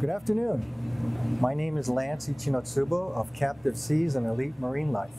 Good afternoon. My name is Lance Ichinotsubo of Captive Seas and Elite Marine Life.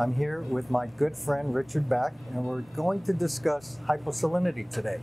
I'm here with my good friend Richard Back, and we're going to discuss hyposalinity today.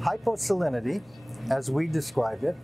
Hyposalinity, as we describe it,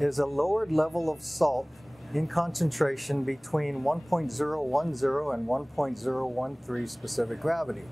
is a lowered level of salt in concentration between 1.010 and 1.013 specific gravity.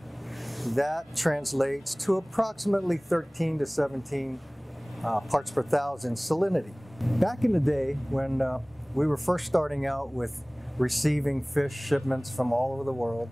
That translates to approximately 13 to 17 uh, parts per thousand salinity. Back in the day when uh, we were first starting out with receiving fish shipments from all over the world,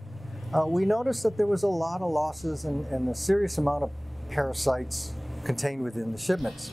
uh, we noticed that there was a lot of losses and, and a serious amount of parasites contained within the shipments.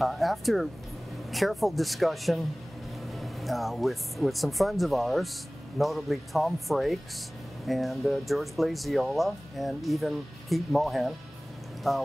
Uh, after careful discussion uh, with, with some friends of ours, notably Tom Frakes and uh, George Blasiola and even Pete Mohan,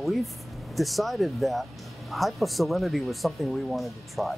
we've decided that hyposalinity was something we wanted to try.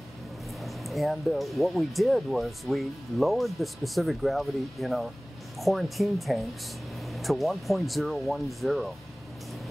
And uh, what we did was we lowered the specific gravity in our quarantine tanks to 1.010.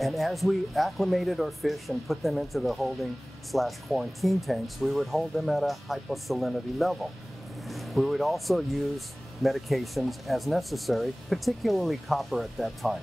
And as we acclimated our fish and put them into the holding slash quarantine tanks, we would hold them at a hyposalinity level. We would also use medications as necessary, particularly copper at that time.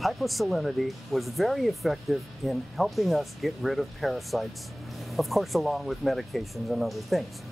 Hyposalinity was very effective in helping us get rid of parasites, of course, along with medications and other things.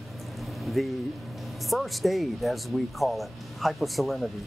The first aid, as we call it, hyposalinity,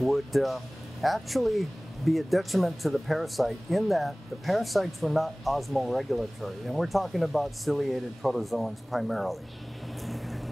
would uh, actually be a detriment to the parasite in that the parasites were not osmoregulatory, and we're talking about ciliated protozoans primarily.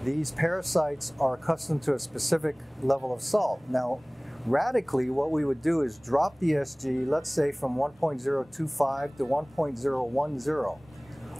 These parasites are accustomed to a specific level of salt. Now, radically, what we would do is drop the SG, let's say from 1.025 to 1.010,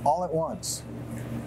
all at once.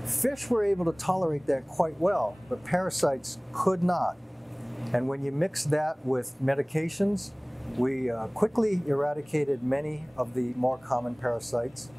Fish were able to tolerate that quite well, but parasites could not. And when you mix that with medications, we uh, quickly eradicated many of the more common parasites.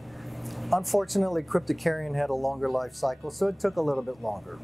Unfortunately, cryptocaryon had a longer life cycle, so it took a little bit longer.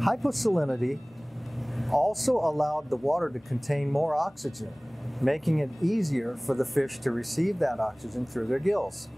Hyposalinity also allowed the water to contain more oxygen, making it easier for the fish to receive that oxygen through their gills.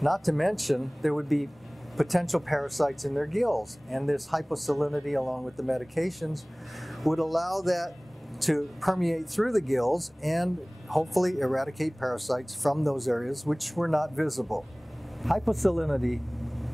Not to mention, there would be potential parasites in their gills, and this hyposalinity, along with the medications, would allow that to permeate through the gills and hopefully eradicate parasites from those areas which were not visible. Hyposalinity,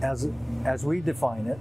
as, as we define it,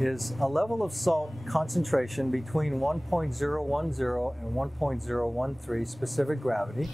is a level of salt concentration between 1.010 and 1.013 specific gravity,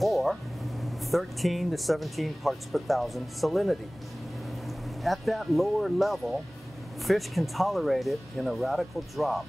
or 13 to 17 parts per thousand salinity. At that lower level, fish can tolerate it in a radical drop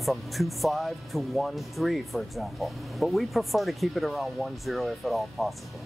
from 2.5 to 1.3, for example. But we prefer to keep it around 1.0 if at all possible.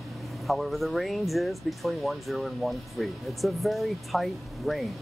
However, the range is between 1.0 and 1.3. It's a very tight range.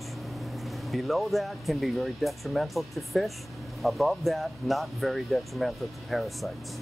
Below that can be very detrimental to fish. Above that, not very detrimental to parasites.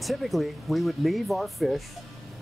Typically, we would leave our fish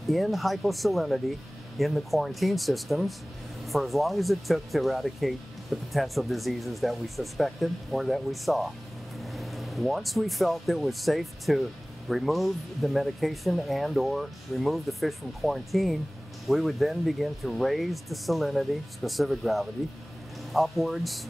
in hyposalinity in the quarantine systems for as long as it took to eradicate the potential diseases that we suspected or that we saw. Once we felt it was safe to remove the medication and or remove the fish from quarantine, we would then begin to raise the salinity, specific gravity, upwards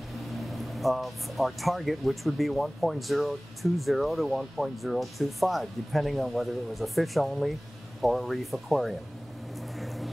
of our target, which would be 1.020 to 1.025, depending on whether it was a fish only or a reef aquarium.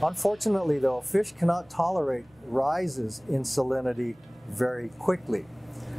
Unfortunately, though, fish cannot tolerate rises in salinity very quickly.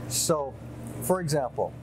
So, for example,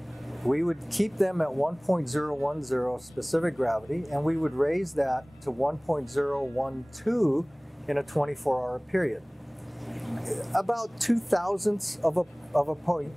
we would keep them at 1.010 specific gravity and we would raise that to 1.012 in a 24 hour period about two thousandths of a, of a point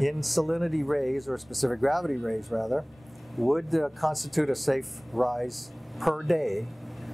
in salinity raise, or specific gravity raise rather, would uh, constitute a safe rise per day.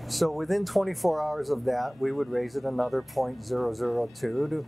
So within 24 hours of that, we would raise it another 0.002 to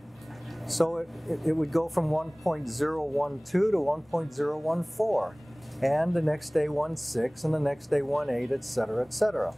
so it, it, it would go from 1.012 to 1.014 and the next day 1.6 and the next day 1.8 etc etc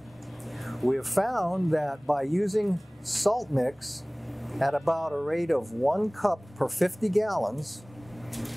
we have found that by using salt mix at about a rate of one cup per 50 gallons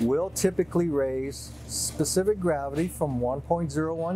will typically raise specific gravity from 1.010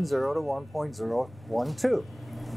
to 1.012.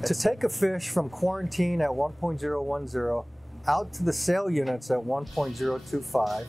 To take a fish from quarantine at 1.010 out to the sale units at 1.025.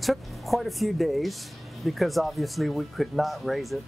Took quite a few days because obviously we could not raise it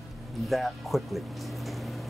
that quickly.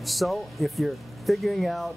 So if you're figuring out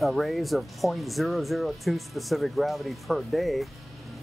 a raise of 0.002 specific gravity per day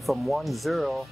from 1 0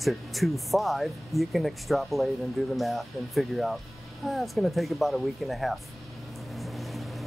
to 2 5, you can extrapolate and do the math and figure out ah, it's going to take about a week and a half.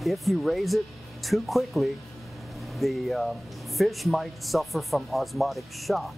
If you raise it too quickly, the uh, fish might suffer from osmotic shock.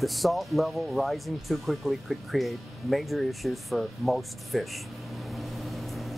The salt level rising too quickly could create major issues for most fish.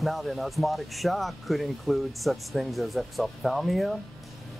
Now then, osmotic shock could include such things as exophthalmia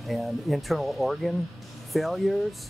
and internal organ failures,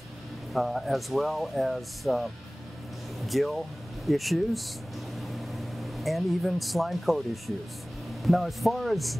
uh, as well as uh, gill issues, and even slime coat issues. Now, as far as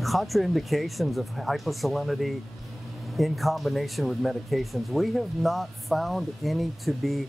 contraindications of hyposalinity in combination with medications, we have not found any to be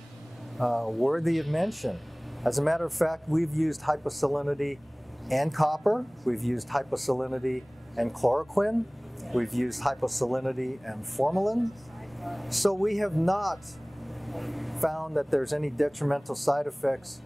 uh, worthy of mention. As a matter of fact, we've used hyposalinity and copper, we've used hyposalinity and chloroquine, we've used hyposalinity and formalin. So we have not found that there's any detrimental side effects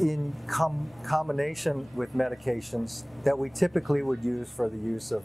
in com combination with medications that we typically would use for the use of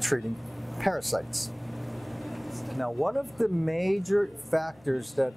treating parasites. Now, one of the major factors that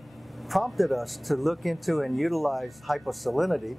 prompted us to look into and utilize hyposalinity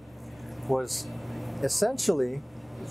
was essentially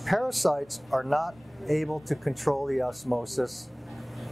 parasites are not able to control the osmosis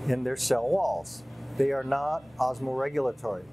in their cell walls. They are not osmoregulatory.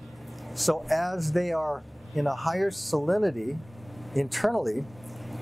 So as they are in a higher salinity internally,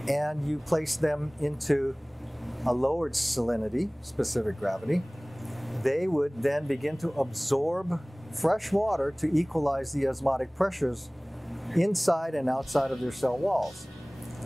and you place them into a lowered salinity, specific gravity, they would then begin to absorb fresh water to equalize the osmotic pressures inside and outside of their cell walls.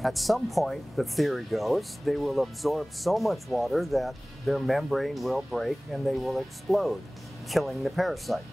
At some point, the theory goes, they will absorb so much water that their membrane will break and they will explode, killing the parasite.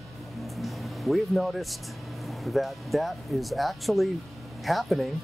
We've noticed that that is actually happening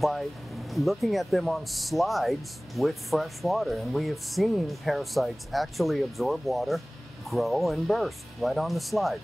by looking at them on slides with fresh water. And we have seen parasites actually absorb water, grow, and burst right on the slide.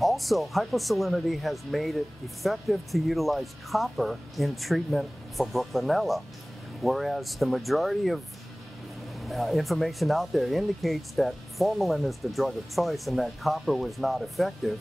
Also, hyposalinity has made it effective to utilize copper in treatment for Brooklynella, whereas the majority of uh, information out there indicates that formalin is the drug of choice and that copper was not effective.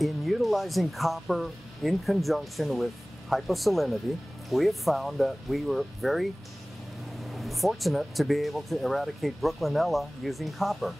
In utilizing copper in conjunction with hyposalinity, we have found that we were very fortunate to be able to eradicate Brooklynella using copper.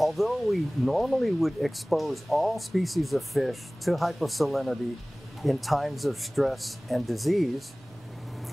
Although we normally would expose all species of fish to hyposalinity in times of stress and disease,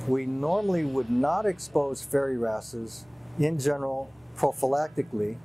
we normally would not expose fairy wrasses in general prophylactically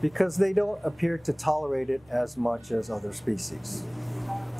because they don't appear to tolerate it as much as other species.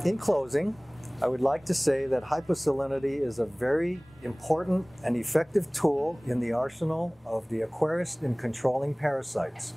In closing, I would like to say that hyposalinity is a very important and effective tool in the arsenal of the aquarist in controlling parasites.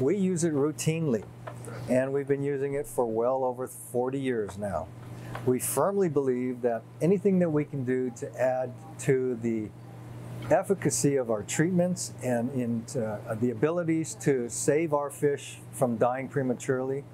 We use it routinely, and we've been using it for well over 40 years now. We firmly believe that anything that we can do to add to the efficacy of our treatments and in uh, the abilities to save our fish from dying prematurely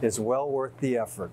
is well worth the effort.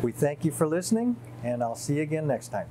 We thank you for listening, and I'll see you again next time.